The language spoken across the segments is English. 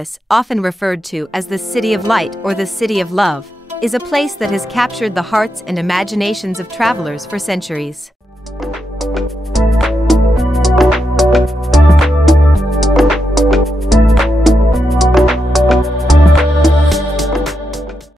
Paris, often referred to as the City of Light or the City of Love, is a place that has captured the hearts and imaginations of travelers for centuries.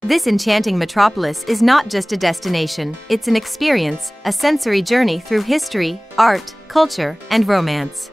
This enchanting metropolis is not just a destination, it's an experience, a sensory journey through history, art, culture, and romance.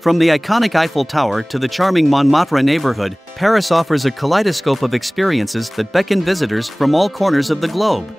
From the iconic Eiffel Tower to the charming Montmartre neighborhood, Paris offers a kaleidoscope of experiences that beckon visitors from all corners of the globe.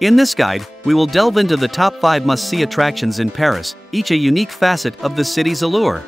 In this guide, we will delve into the top 5 must see attractions in Paris, each a unique facet of the city's allure.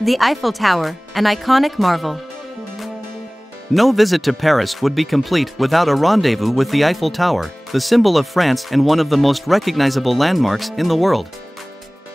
The Eiffel Tower, an iconic marvel. No visit to Paris would be complete without a rendezvous with the Eiffel Tower, the symbol of France and one of the most recognizable landmarks in the world.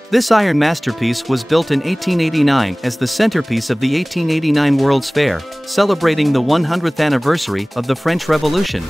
This iron masterpiece was built in 1889 as the centerpiece of the 1889 World's Fair, celebrating the 100th anniversary of the French Revolution.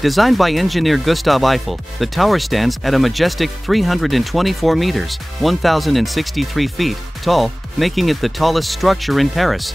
Designed by engineer Gustave Eiffel, the tower stands at a majestic 324 meters, 1,063 feet, tall, making it the tallest structure in Paris.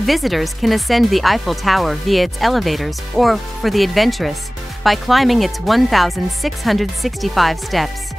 Visitors can ascend the Eiffel Tower via its elevators or, for the adventurous, by climbing its 1,665 steps.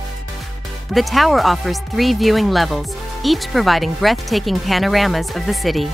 The tower offers three viewing levels, each providing breathtaking panoramas of the city.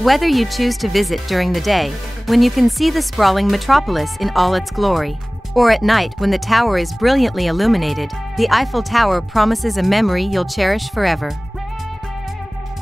Whether you choose to visit during the day, when you can see the sprawling metropolis in all its glory, or at night when the tower is brilliantly illuminated, the Eiffel Tower promises a memory you'll cherish forever.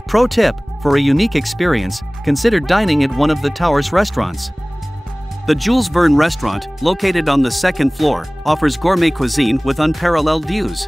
Pro tip for a unique experience, consider dining at one of the tower's restaurants. The Jules Verne restaurant, located on the second floor, offers gourmet cuisine with unparalleled views.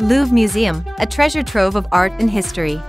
Louvre Museum, a treasure trove of art and history.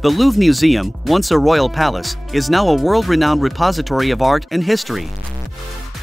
The Louvre Museum, once a royal palace, is now a world-renowned repository of art and history.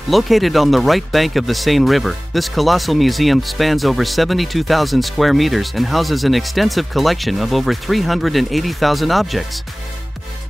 Located on the right bank of the Seine River, this colossal museum spans over 72,000 square meters and houses an extensive collection of over 380,000 objects.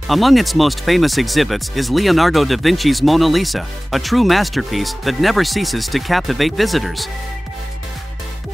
Among its most famous exhibits is Leonardo da Vinci's Mona Lisa, a true masterpiece that never ceases to captivate visitors.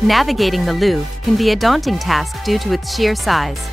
Navigating the Louvre can be a daunting task due to its sheer size.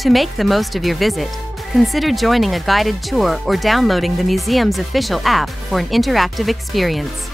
To make the most of your visit, consider joining a guided tour or downloading the museum's official app for an interactive experience.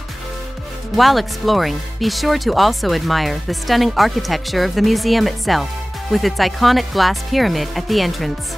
While exploring, be sure to also admire the stunning architecture of the museum itself, with its iconic glass pyramid at the entrance.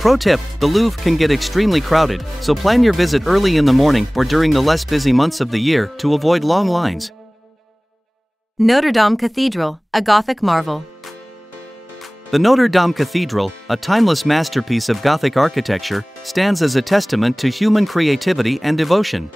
Pro tip, the Louvre can get extremely crowded, so plan your visit early in the morning or during the less busy months of the year to avoid long lines. Notre Dame Cathedral, a Gothic marvel. The Notre Dame Cathedral, a timeless masterpiece of Gothic architecture, stands as a testament to human creativity and devotion.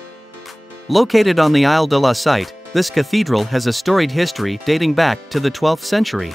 Located on the Isle de la Cite, this cathedral has a storied history dating back to the 12th century.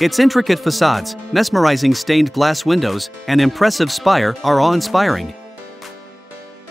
Its intricate facades, mesmerizing stained glass windows, and impressive spire are awe-inspiring.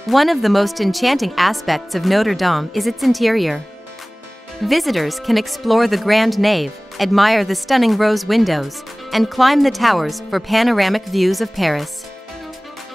One of the most enchanting aspects of Notre Dame is its interior. Visitors can explore the grand nave, admire the stunning rose windows, and climb the towers for panoramic views of Paris.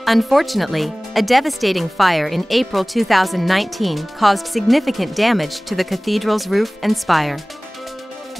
Unfortunately, a devastating fire in April 2019 caused significant damage to the cathedral's roof and spire.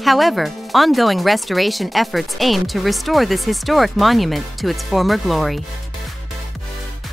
However, ongoing restoration efforts aim to restore this historic monument to its former glory.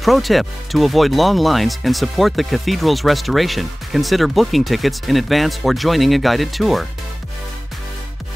Pro tip, to avoid long lines and support the cathedral's restoration, consider booking tickets in advance or joining a guided tour.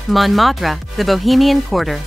Montmartre, the Bohemian Quarter.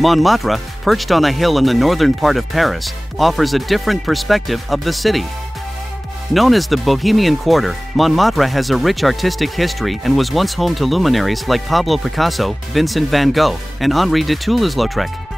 Montmartre, perched on a hill in the northern part of Paris, offers a different perspective of the city. Known as the Bohemian Quarter, Montmartre has a rich artistic history and was once home to luminaries like Pablo Picasso, Vincent van Gogh, and Henri de Toulouse-Lautrec.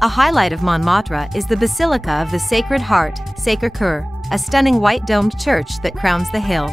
A highlight of Montmartre is the Basilica of the Sacred Heart, Sacré-Cœur, a stunning white-domed church that crowns the hill.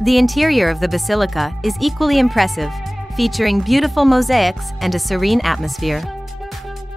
The interior of the basilica is equally impressive, featuring beautiful mosaics and a serene atmosphere.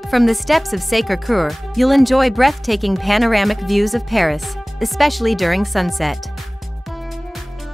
From the steps of Sacré-Cœur, you'll enjoy breathtaking panoramic views of Paris, especially during sunset.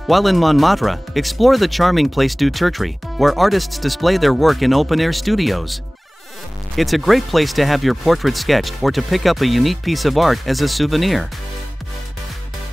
While in Montmartre, explore the charming Place du Tertre, where artists display their work in open-air studios. It's a great place to have your portrait sketched or to pick up a unique piece of art as a souvenir.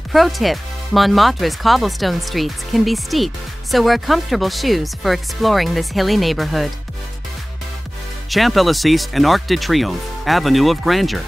Pro tip, Montmartre's cobblestone streets can be steep, so wear comfortable shoes for exploring this hilly neighborhood. Champs-Élysées and Arc de Triomphe, Avenue of Grandeur.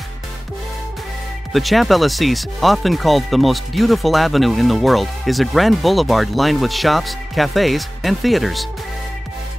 The Champs-Élysées, often called the most beautiful avenue in the world, is a grand boulevard lined with shops, cafes, and theaters.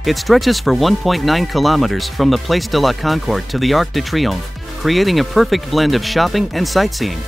It stretches for 1.9 kilometers from the Place de la Concorde to the Arc de Triomphe, creating a perfect blend of shopping and sightseeing.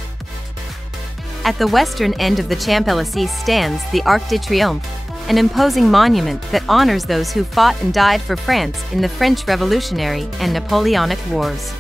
At the western end of the Champs-Élysées stands the Arc de Triomphe, an imposing monument that honors those who fought and died for France in the French Revolutionary and Napoleonic Wars.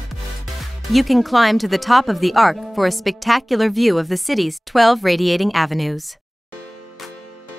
You can climb to the top of the Arc for a spectacular view of the city's 12 radiating avenues.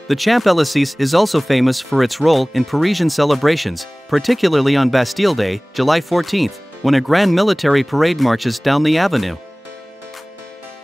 The Champs-Élysées is also famous for its role in Parisian celebrations, particularly on Bastille Day, July 14, when a grand military parade marches down the avenue.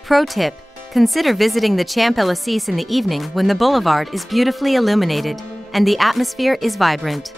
Pro tip, consider visiting the Champs-Élysées in the evening when the boulevard is beautifully illuminated and the atmosphere is vibrant.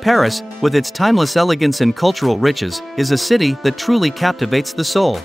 Paris, with its timeless elegance and cultural riches, is a city that truly captivates the soul.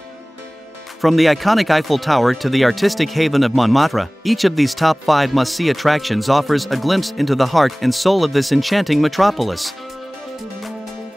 From the iconic Eiffel Tower to the artistic haven of Montmartre, each of these top 5 must-see attractions offers a glimpse into the heart and soul of this enchanting metropolis.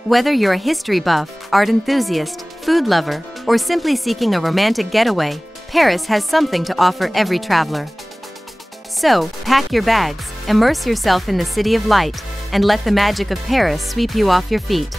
Whether you're a history buff, art enthusiast, food lover, or simply seeking a romantic getaway, Paris has something to offer every traveler. So, pack your bags, immerse yourself in the city of light, and let the magic of Paris sweep you off your feet.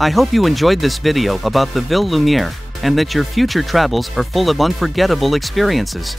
I hope you enjoyed this video about the Ville Lumière, and that your future travels are full of unforgettable experiences.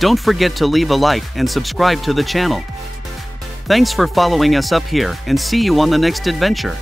Don't forget to leave a like and subscribe to the channel. Thanks for following us up here and see you on the next adventure.